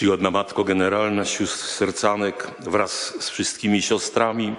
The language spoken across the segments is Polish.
Czcigodna Matko Generalna, sióstr sercanek wraz z wszystkimi siostrami,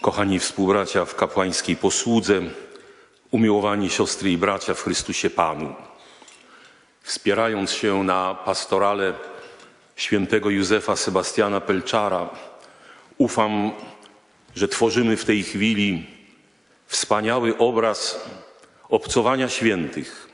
kochani współbracia w kapłańskiej posłudze, umiłowani siostry i bracia w Chrystusie Panu. Wspierając się na pastorale świętego Józefa Sebastiana Pelczara, ufam, że tworzymy w tej chwili wspaniały obraz obcowania świętych,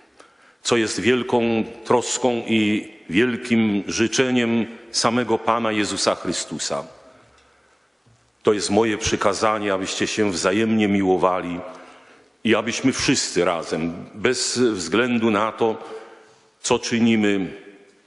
co jest wielką troską i wielkim życzeniem samego Pana Jezusa Chrystusa. To jest moje przykazanie, abyście się wzajemnie miłowali i abyśmy wszyscy razem, bez względu na to, co czynimy,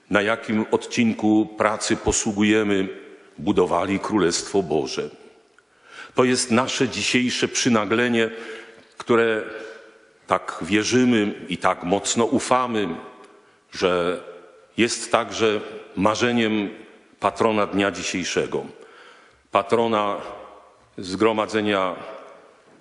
na jakim odcinku pracy posługujemy, budowali Królestwo Boże. To jest nasze dzisiejsze przynaglenie, które tak wierzymy i tak mocno ufamy, że jest także marzeniem patrona dnia dzisiejszego, patrona Zgromadzenia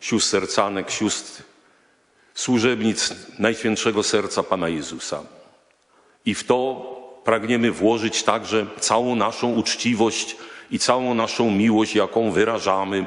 Sióstr Sercanek, sióstr służebnic Najświętszego Serca Pana Jezusa. I w to pragniemy włożyć także całą naszą uczciwość i całą naszą miłość, jaką wyrażamy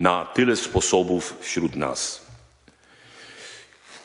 na tyle sposobów wśród nas.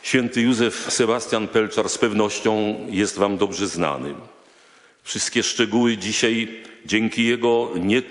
Święty Józef Sebastian Pelczar z pewnością jest Wam dobrze znany. Wszystkie szczegóły dzisiaj dzięki jego nie,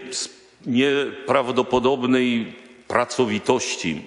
nieprawdopodobnej pracowitości,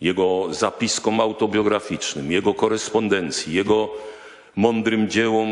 jego zapiskom autobiograficznym, jego korespondencji, jego mądrym dziełom,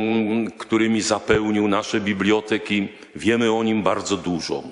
którymi zapełnił nasze biblioteki, wiemy o nim bardzo dużo.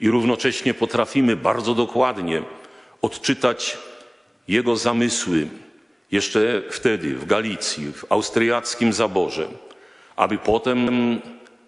I równocześnie potrafimy bardzo dokładnie odczytać jego zamysły jeszcze wtedy w Galicji, w austriackim zaborze, aby potem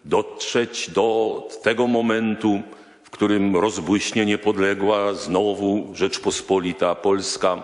dotrzeć do tego momentu, w którym rozbłyśnie niepodległa znowu Rzeczpospolita Polska,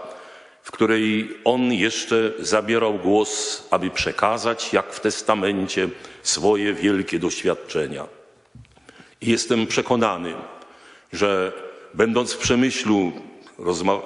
w której on jeszcze zabierał głos, aby przekazać, jak w testamencie, swoje wielkie doświadczenia. I jestem przekonany, że będąc w przemyślu,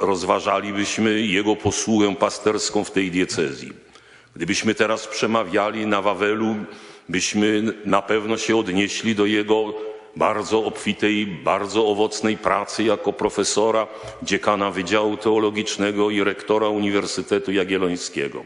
rozważalibyśmy jego posługę pasterską w tej diecezji. Gdybyśmy teraz przemawiali na Wawelu, byśmy na pewno się odnieśli do jego bardzo obfitej, bardzo owocnej pracy jako profesora, dziekana Wydziału Teologicznego i rektora Uniwersytetu Jagiellońskiego.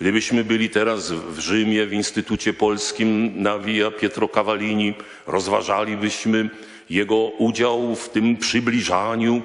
Gdybyśmy byli teraz w Rzymie, w Instytucie Polskim na Via Pietro Cavallini, rozważalibyśmy jego udział w tym przybliżaniu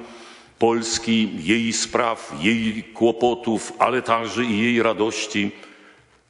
Polski, jej spraw, jej kłopotów, ale także i jej radości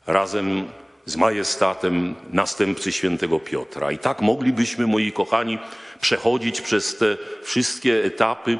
razem z majestatem następcy świętego Piotra. I tak moglibyśmy, moi kochani, przechodzić przez te wszystkie etapy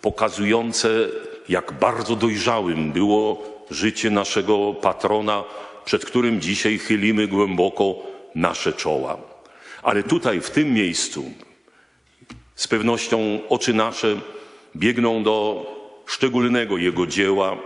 pokazujące, jak bardzo dojrzałym było życie naszego patrona, przed którym dzisiaj chylimy głęboko nasze czoła. Ale tutaj, w tym miejscu, z pewnością oczy nasze biegną do szczególnego jego dzieła,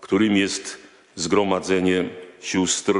którym jest zgromadzenie sióstr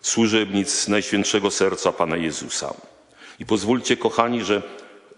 służebnic Najświętszego Serca Pana Jezusa. I pozwólcie, kochani, że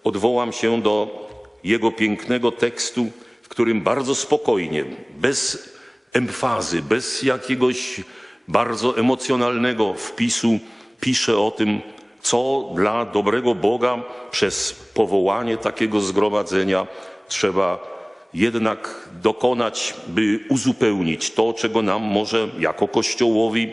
odwołam się do jego pięknego tekstu, w którym bardzo spokojnie, bez emfazy, bez jakiegoś bardzo emocjonalnego wpisu pisze o tym, co dla dobrego Boga przez powołanie takiego zgromadzenia trzeba jednak dokonać, by uzupełnić to, czego nam może jako Kościołowi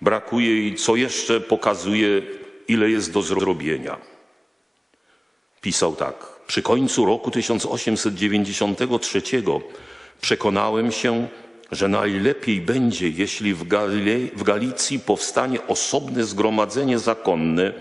brakuje i co jeszcze pokazuje, ile jest do zrobienia. Pisał tak. Przy końcu roku 1893 przekonałem się, że najlepiej będzie, jeśli w, Gali w Galicji powstanie osobne zgromadzenie zakonne,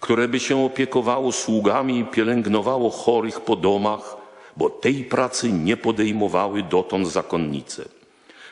które by się opiekowało sługami i pielęgnowało chorych po domach, bo tej pracy nie podejmowały dotąd zakonnice.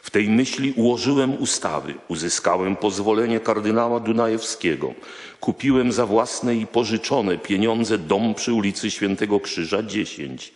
W tej myśli ułożyłem ustawy, uzyskałem pozwolenie kardynała Dunajewskiego, kupiłem za własne i pożyczone pieniądze dom przy ulicy Świętego Krzyża 10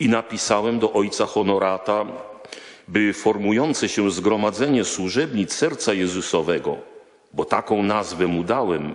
i napisałem do ojca honorata, by formujące się zgromadzenie służebnic serca Jezusowego, bo taką nazwę mu dałem,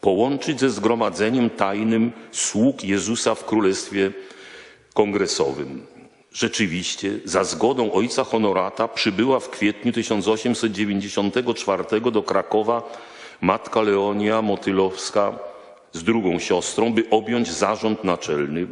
połączyć ze zgromadzeniem tajnym sług Jezusa w Królestwie Kongresowym. Rzeczywiście, za zgodą ojca honorata przybyła w kwietniu 1894 do Krakowa matka Leonia Motylowska z drugą siostrą, by objąć zarząd naczelny.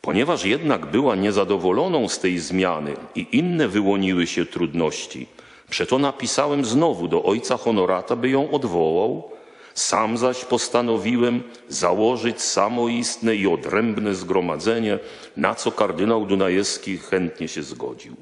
Ponieważ jednak była niezadowoloną z tej zmiany i inne wyłoniły się trudności, przeto napisałem znowu do ojca honorata, by ją odwołał. Sam zaś postanowiłem założyć samoistne i odrębne zgromadzenie, na co kardynał Dunajewski chętnie się zgodził.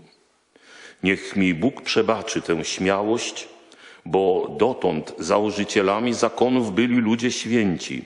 Niech mi Bóg przebaczy tę śmiałość, bo dotąd założycielami zakonów byli ludzie święci,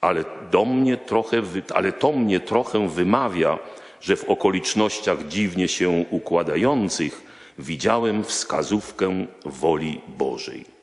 ale, do mnie trochę, ale to mnie trochę wymawia, że w okolicznościach dziwnie się układających widziałem wskazówkę woli Bożej.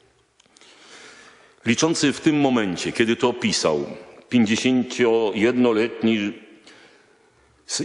Liczący w tym momencie, kiedy to pisał, 51-letni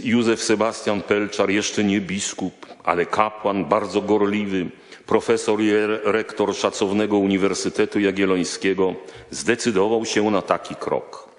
Józef Sebastian Pelczar, jeszcze nie biskup, ale kapłan, bardzo gorliwy, profesor i rektor szacownego Uniwersytetu Jagiellońskiego, zdecydował się na taki krok.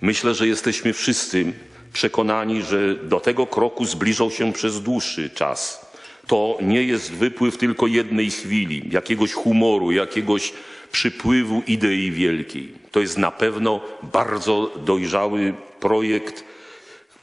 Myślę, że jesteśmy wszyscy przekonani, że do tego kroku zbliżał się przez dłuższy czas. To nie jest wypływ tylko jednej chwili, jakiegoś humoru, jakiegoś przypływu idei wielkiej. To jest na pewno bardzo dojrzały projekt,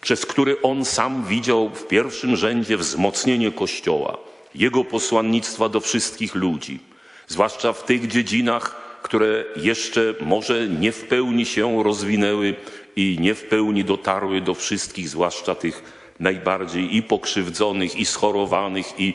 przez który on sam widział w pierwszym rzędzie wzmocnienie Kościoła, jego posłannictwa do wszystkich ludzi, zwłaszcza w tych dziedzinach, które jeszcze może nie w pełni się rozwinęły i nie w pełni dotarły do wszystkich, zwłaszcza tych najbardziej i pokrzywdzonych, i schorowanych, i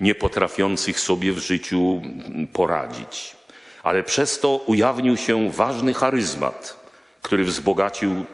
nie potrafiących sobie w życiu poradzić. Ale przez to ujawnił się ważny charyzmat, który wzbogacił,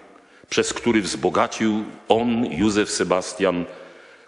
przez który wzbogacił on, Józef Sebastian,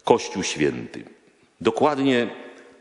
Kościół Święty. Dokładnie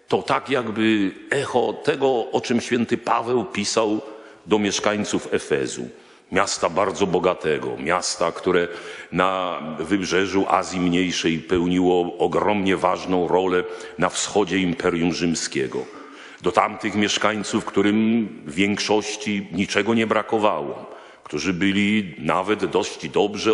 to tak jakby echo tego, o czym święty Paweł pisał do mieszkańców Efezu. Miasta bardzo bogatego, miasta, które na wybrzeżu Azji Mniejszej pełniło ogromnie ważną rolę na wschodzie Imperium Rzymskiego. Do tamtych mieszkańców, którym w większości niczego nie brakowało, którzy byli nawet dość dobrze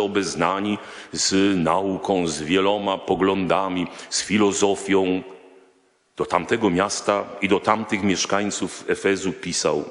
obeznani z nauką, z wieloma poglądami, z filozofią, do tamtego miasta i do tamtych mieszkańców Efezu pisał: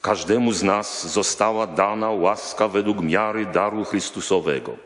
Każdemu z nas została dana łaska według miary daru Chrystusowego.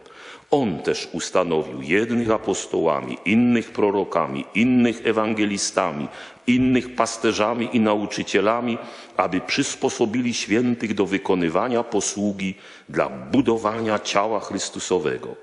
On też ustanowił jednych apostołami, innych prorokami, innych ewangelistami, innych pasterzami i nauczycielami, aby przysposobili świętych do wykonywania posługi dla budowania ciała Chrystusowego,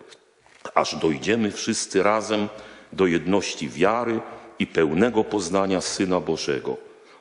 aż dojdziemy wszyscy razem do jedności wiary i pełnego poznania Syna Bożego,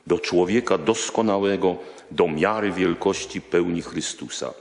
do człowieka doskonałego, do miary wielkości pełni Chrystusa.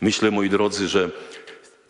Myślę, moi drodzy, że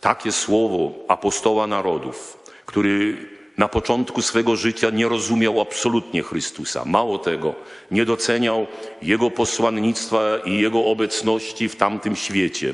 takie słowo apostoła narodów, który na początku swego życia nie rozumiał absolutnie Chrystusa. Mało tego, nie doceniał Jego posłannictwa i Jego obecności w tamtym świecie.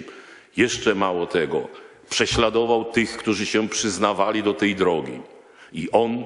Jeszcze mało tego, prześladował tych, którzy się przyznawali do tej drogi. I on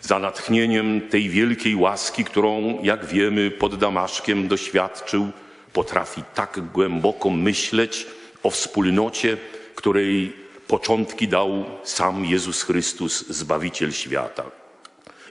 za natchnieniem tej wielkiej łaski, którą, jak wiemy, pod Damaszkiem doświadczył, potrafi tak głęboko myśleć o wspólnocie, której początki dał sam Jezus Chrystus, Zbawiciel świata.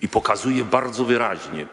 I pokazuje bardzo wyraźnie,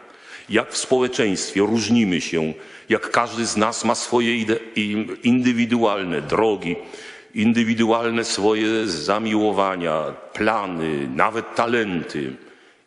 jak w społeczeństwie różnimy się, jak każdy z nas ma swoje indywidualne drogi, indywidualne swoje zamiłowania, plany, nawet talenty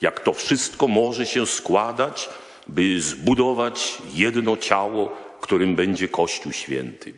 jak to wszystko może się składać, by zbudować jedno ciało, którym będzie Kościół Święty.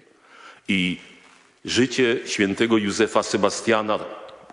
I życie świętego Józefa Sebastiana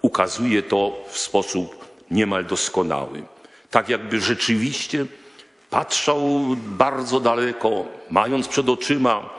ukazuje to w sposób niemal doskonały. Tak jakby rzeczywiście patrzał bardzo daleko, mając przed oczyma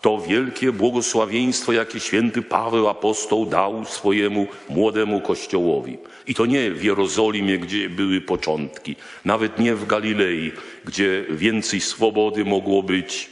to wielkie błogosławieństwo, jakie święty Paweł apostoł dał swojemu młodemu kościołowi. I to nie w Jerozolimie, gdzie były początki, nawet nie w Galilei, gdzie więcej swobody mogło być,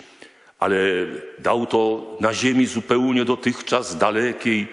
ale dał to na ziemi zupełnie dotychczas dalekiej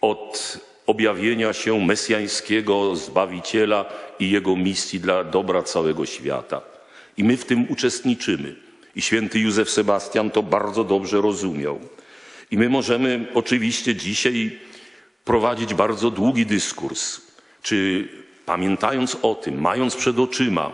od objawienia się mesjańskiego Zbawiciela i jego misji dla dobra całego świata. I my w tym uczestniczymy. I święty Józef Sebastian to bardzo dobrze rozumiał. I my możemy oczywiście dzisiaj prowadzić bardzo długi dyskurs, czy pamiętając o tym, mając przed oczyma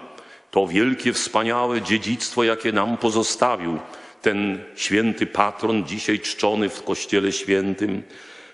to wielkie, wspaniałe dziedzictwo, jakie nam pozostawił, ten święty patron, dzisiaj czczony w Kościele Świętym?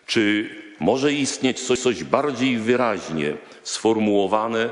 Czy może istnieć coś, coś bardziej wyraźnie sformułowane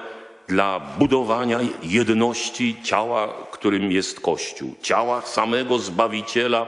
dla budowania jedności ciała, którym jest Kościół, ciała samego Zbawiciela,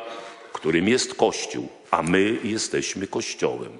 którym jest Kościół, a my jesteśmy Kościołem.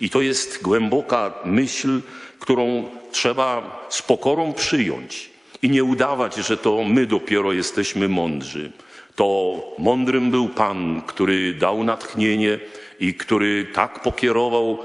I to jest głęboka myśl, którą trzeba z pokorą przyjąć i nie udawać, że to my dopiero jesteśmy mądrzy. To mądrym był Pan, który dał natchnienie i który tak pokierował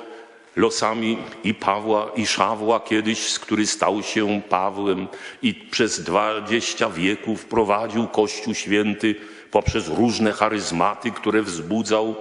losami i Pawła, i Szawła kiedyś, który stał się Pawłem i przez dwadzieścia wieków prowadził Kościół Święty poprzez różne charyzmaty, które wzbudzał.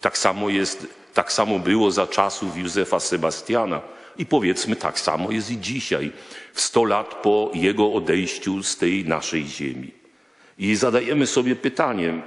Tak samo jest, tak samo było za czasów Józefa Sebastiana i powiedzmy tak samo jest i dzisiaj, w sto lat po jego odejściu z tej naszej ziemi. I zadajemy sobie pytanie,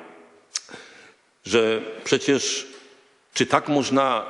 że przecież czy tak można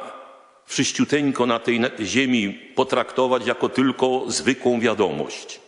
wszyściuteńko na tej ziemi potraktować jako tylko zwykłą wiadomość?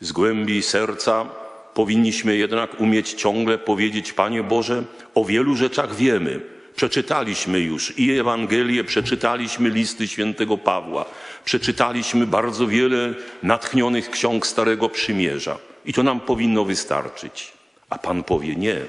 Z głębi serca powinniśmy jednak umieć ciągle powiedzieć, Panie Boże, o wielu rzeczach wiemy. Przeczytaliśmy już i Ewangelię, przeczytaliśmy listy świętego Pawła, przeczytaliśmy bardzo wiele natchnionych ksiąg Starego Przymierza i to nam powinno wystarczyć. A Pan powie nie,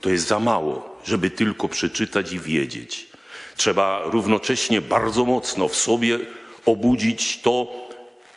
to jest za mało, żeby tylko przeczytać i wiedzieć. Trzeba równocześnie bardzo mocno w sobie obudzić to,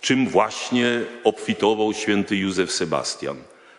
czym właśnie obfitował święty Józef Sebastian.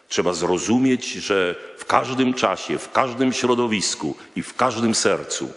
Trzeba zrozumieć, że w każdym czasie, w każdym środowisku i w każdym sercu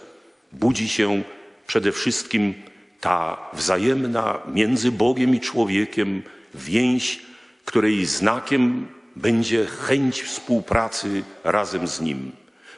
budzi się przede wszystkim ta wzajemna między Bogiem i człowiekiem więź, której znakiem będzie chęć współpracy razem z Nim.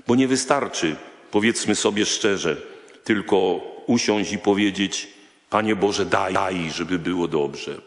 Bo nie wystarczy, powiedzmy sobie szczerze, tylko usiąść i powiedzieć: Panie Boże, daj, daj, żeby było dobrze,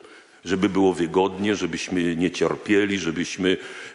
żeby było wygodnie, żebyśmy nie cierpieli, żebyśmy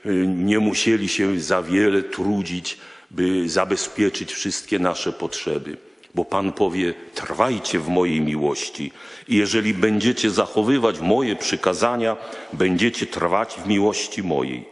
y, nie musieli się za wiele trudzić, by zabezpieczyć wszystkie nasze potrzeby. Bo Pan powie: Trwajcie w mojej miłości, i jeżeli będziecie zachowywać moje przykazania, będziecie trwać w miłości mojej.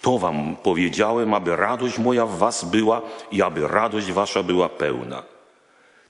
To Wam powiedziałem, aby radość moja w Was była i aby radość Wasza była pełna.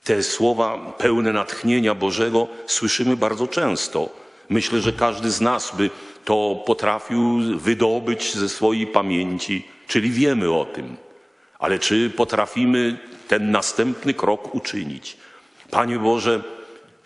Te słowa pełne natchnienia Bożego słyszymy bardzo często. Myślę, że każdy z nas by to potrafił wydobyć ze swojej pamięci, czyli wiemy o tym. Ale czy potrafimy ten następny krok uczynić? Panie Boże,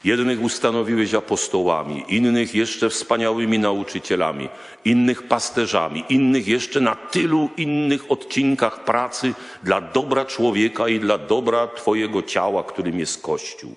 Jednych ustanowiłeś apostołami, innych jeszcze wspaniałymi nauczycielami, innych pasterzami, innych jeszcze na tylu innych odcinkach pracy dla dobra człowieka i dla dobra Twojego ciała, którym jest Kościół.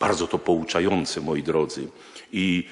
Bardzo to pouczające, moi drodzy. I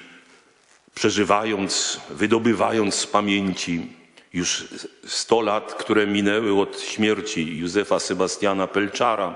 przeżywając, wydobywając z pamięci już sto lat, które minęły od śmierci Józefa Sebastiana Pelczara,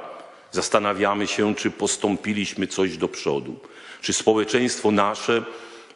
Zastanawiamy się, czy postąpiliśmy coś do przodu, czy społeczeństwo nasze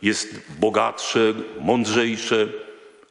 jest bogatsze, mądrzejsze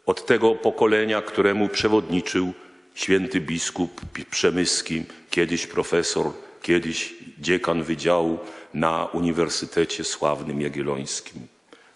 od tego pokolenia, któremu przewodniczył święty biskup Przemyski, kiedyś profesor, kiedyś dziekan wydziału na Uniwersytecie Sławnym Jagiellońskim.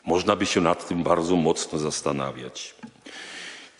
Można by się nad tym bardzo mocno zastanawiać.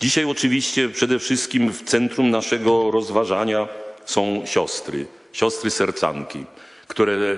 Dzisiaj oczywiście przede wszystkim w centrum naszego rozważania są siostry, siostry sercanki, które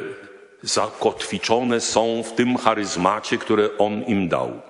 zakotwiczone są w tym charyzmacie, które On im dał.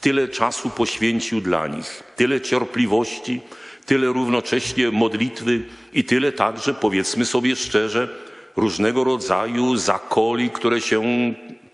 Tyle czasu poświęcił dla nich, tyle cierpliwości, tyle równocześnie modlitwy i tyle także, powiedzmy sobie szczerze, różnego rodzaju zakoli, które się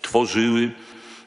tworzyły,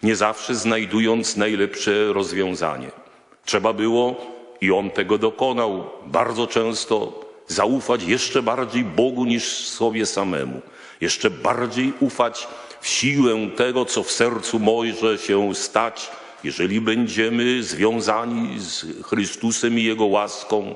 nie zawsze znajdując najlepsze rozwiązanie. Trzeba było, i on tego dokonał, bardzo często zaufać jeszcze bardziej Bogu niż sobie samemu, jeszcze bardziej ufać w siłę tego, co w sercu może się stać, jeżeli będziemy związani z Chrystusem i Jego łaską.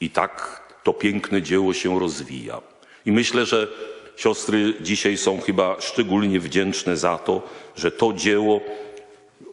I tak to piękne dzieło się rozwija. I myślę, że siostry dzisiaj są chyba szczególnie wdzięczne za to, że to dzieło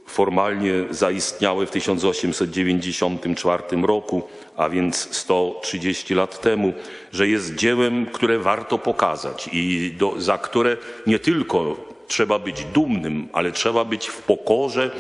formalnie zaistniałe w 1894 roku, a więc 130 lat temu, że jest dziełem, które warto pokazać i do, za które nie tylko trzeba być dumnym, ale trzeba być w pokorze,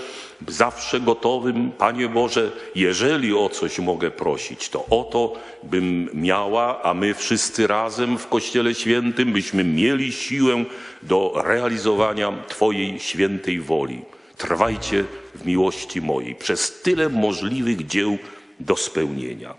zawsze gotowym. Panie Boże, jeżeli o coś mogę prosić, to o to bym miała, a my wszyscy razem w Kościele Świętym byśmy mieli siłę do realizowania Twojej świętej woli. Trwajcie w miłości mojej przez tyle możliwych dzieł do spełnienia.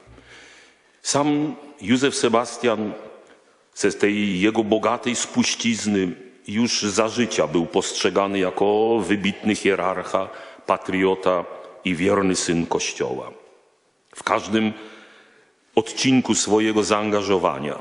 Sam Józef Sebastian ze tej jego bogatej spuścizny już za życia był postrzegany jako wybitny hierarcha, patriota i wierny syn Kościoła. W każdym odcinku swojego zaangażowania,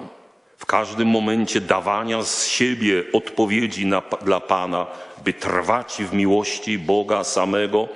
w każdym momencie dawania z siebie odpowiedzi na, dla Pana, by trwać w miłości Boga samego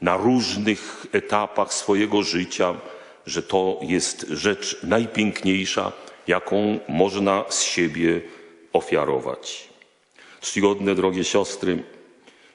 na różnych etapach swojego życia, że to jest rzecz najpiękniejsza, jaką można z siebie ofiarować. Czcigodne drogie siostry,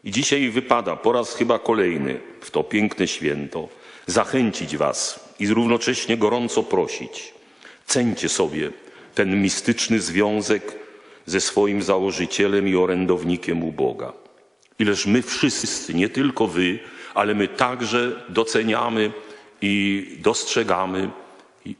i dzisiaj wypada po raz chyba kolejny w to piękne święto zachęcić Was i równocześnie gorąco prosić. Ceńcie sobie ten mistyczny związek ze swoim założycielem i orędownikiem u Boga. Ileż my wszyscy, nie tylko Wy, ale my także doceniamy i dostrzegamy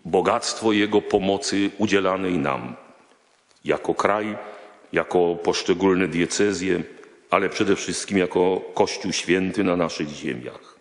bogactwo Jego pomocy udzielanej nam jako kraj, jako poszczególne diecezje, ale przede wszystkim jako Kościół Święty na naszych ziemiach.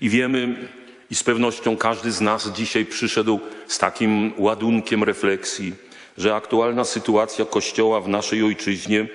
I wiemy, i z pewnością każdy z nas dzisiaj przyszedł z takim ładunkiem refleksji, że aktualna sytuacja Kościoła w naszej ojczyźnie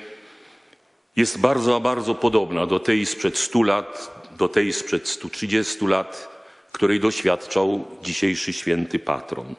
jest bardzo, bardzo podobna do tej sprzed 100 lat, do tej sprzed 130 lat, której doświadczał dzisiejszy święty patron.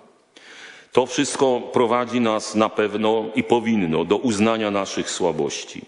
To wszystko prowadzi nas na pewno i powinno do uznania naszych słabości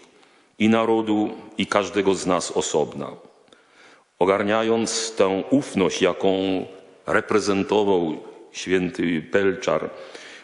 i narodu, i każdego z nas osobna. Ogarniając tę ufność, jaką reprezentował święty Pelczar,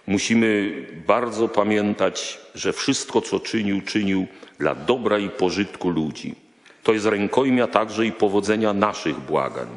musimy bardzo pamiętać, że wszystko, co czynił, czynił dla dobra i pożytku ludzi. To jest rękojmia także i powodzenia naszych błagań.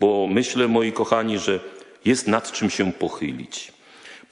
Bo myślę, moi kochani, że jest nad czym się pochylić.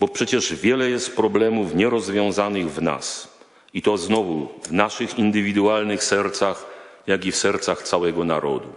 Bo przecież wiele jest problemów nierozwiązanych w nas. I to znowu w naszych indywidualnych sercach, jak i w sercach całego narodu.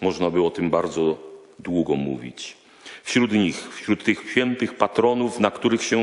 Można by o tym bardzo długo mówić. Wśród nich, wśród tych świętych patronów, na których się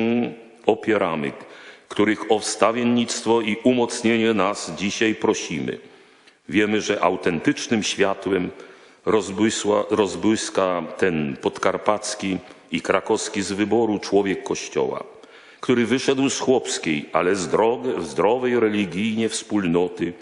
opieramy, których o wstawiennictwo i umocnienie nas dzisiaj prosimy, wiemy, że autentycznym światłem rozbłysła, rozbłyska ten podkarpacki i krakowski z wyboru człowiek Kościoła który wyszedł z chłopskiej, ale zdrowej, religijnie wspólnoty,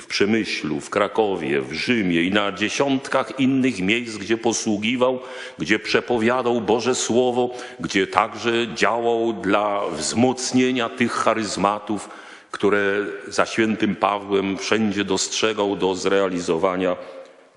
w Przemyślu, w Krakowie, w Rzymie i na dziesiątkach innych miejsc, gdzie posługiwał, gdzie przepowiadał Boże Słowo, gdzie także działał dla wzmocnienia tych charyzmatów, które za świętym Pawłem wszędzie dostrzegał do zrealizowania.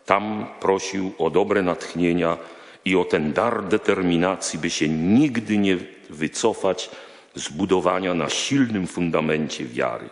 Tam prosił o dobre natchnienia i o ten dar determinacji, by się nigdy nie wycofać zbudowania na silnym fundamencie wiary.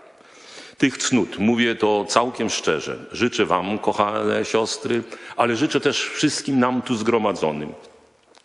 Tych cnót, mówię to całkiem szczerze, życzę Wam, kochane siostry, ale życzę też wszystkim nam tu zgromadzonym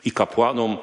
i kapłanom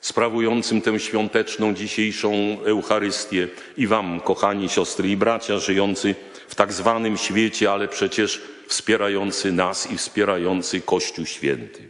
sprawującym tę świąteczną dzisiejszą Eucharystię i Wam, kochani siostry i bracia, żyjący w tak zwanym świecie, ale przecież wspierający nas i wspierający Kościół Święty.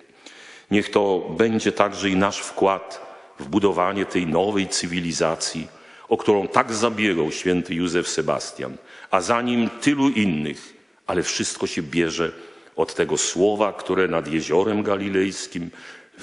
Niech to będzie także i nasz wkład w budowanie tej nowej cywilizacji, o którą tak zabiegał święty Józef Sebastian, a za nim tylu innych, ale wszystko się bierze od tego słowa, które nad jeziorem galilejskim,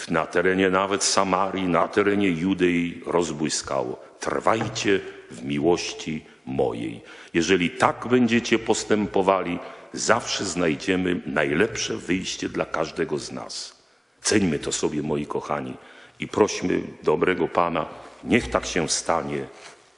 na terenie nawet Samarii, na terenie Judei rozbłyskało. Trwajcie w miłości mojej. Jeżeli tak będziecie postępowali, zawsze znajdziemy najlepsze wyjście dla każdego z nas. Ceńmy to sobie, moi kochani i prośmy dobrego Pana, niech tak się stanie.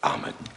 Amen.